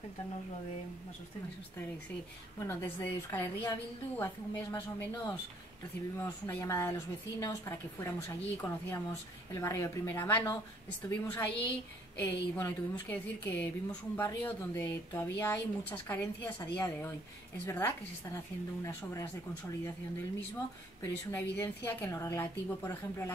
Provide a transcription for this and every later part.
Cuéntanos lo de Masustegui. Masustegui, sí. Bueno, desde Euskal Herria Bildu, hace un mes más o menos, recibimos una llamada de los vecinos para que fuéramos allí, conociéramos el barrio de primera mano. Estuvimos allí eh, y bueno, tuvimos que decir que vimos un barrio donde todavía hay muchas carencias a día de hoy. Es verdad que se están haciendo unas obras de consolidación del mismo, pero es una evidencia que en lo relativo, por ejemplo, a la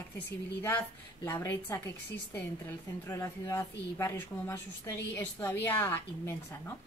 accesibilidad, la brecha que existe entre el centro de la ciudad y barrios como Masustegui es todavía inmensa, ¿no?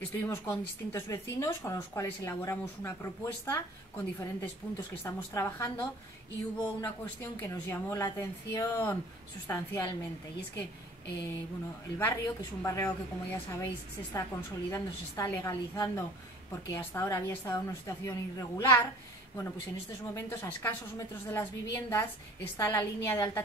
Estuvimos con distintos vecinos con los cuales elaboramos una propuesta con diferentes puntos que estamos trabajando y hubo una cuestión que nos llamó la atención sustancialmente y es que eh, bueno, el barrio, que es un barrio que como ya sabéis se está consolidando, se está legalizando porque hasta ahora había estado en una situación irregular, bueno, pues en estos momentos a escasos metros de las viviendas está la línea de alta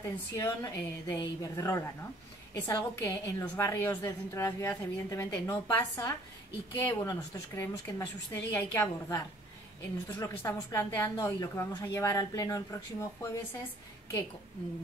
tensión eh, de Iberdrola, ¿no? Es algo que en los barrios del centro de la ciudad evidentemente no pasa y que, bueno, nosotros creemos que en Masustegui hay que abordar. Eh, nosotros lo que estamos planteando y lo que vamos a llevar al pleno el próximo jueves es que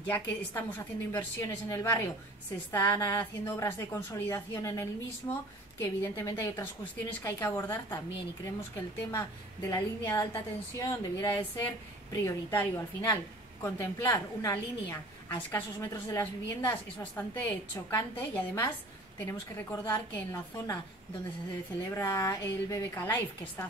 ya que estamos haciendo inversiones en el barrio, se están haciendo obras de consolidación en el mismo, que evidentemente hay otras cuestiones que hay que abordar también y creemos que el tema de la línea de alta tensión debiera de ser prioritario. Al final, contemplar una línea a escasos metros de las viviendas es bastante chocante y además tenemos que recordar que en la zona donde se celebra el BBK Live, que está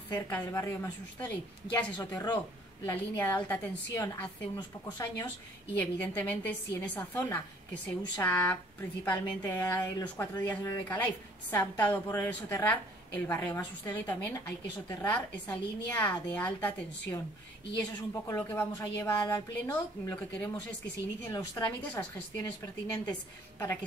cerca del barrio de Masustegui, ya se soterró la línea de alta tensión hace unos pocos años y evidentemente si en esa zona que se usa principalmente en los cuatro días del BBK Live se ha optado por el soterrar, el barrio Masustegui también hay que soterrar esa línea de alta tensión. Y eso es un poco lo que vamos a llevar al Pleno. Lo que queremos es que se inicien los trámites, las gestiones pertinentes para que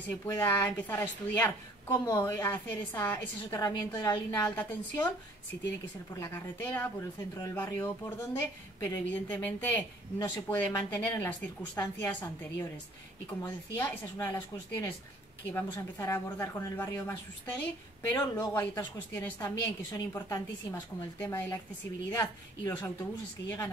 se pueda empezar a estudiar cómo hacer ese soterramiento de la línea de alta tensión, si tiene que ser por la carretera, por el centro del barrio o por dónde, pero evidentemente no se puede mantener en las circunstancias anteriores. Y como decía, esa es una de las cuestiones que vamos a empezar a abordar con el barrio Masustegui, pero luego hay otras cuestiones también que son importantísimas como el tema de la accesibilidad y los autobuses que llegan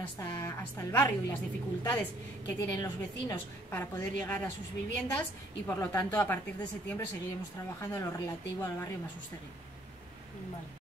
hasta, hasta el barrio y las dificultades que tienen los vecinos para poder llegar a sus viviendas y por lo tanto a partir de septiembre seguiremos trabajando en lo relativo al barrio Masustegui.